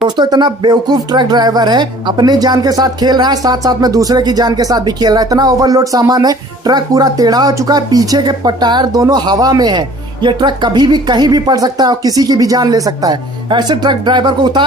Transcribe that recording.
दोस्तों, इतना बेवकूफ़ ट्रक ड्राइवर है, अपनी जान के साथ खेल रहा है साथ साथ में दूसरे की जान के साथ भी खेल रहा है। इतना ओवरलोड सामान है, ट्रक पूरा टेढ़ा हो चुका है, पीछे के पटायर दोनों हवा में है। ये ट्रक कभी भी, कहीं भी पड़ सकता है और किसी की भी जान ले सकता है। ऐसे ट्रक ड्राइवर को उतार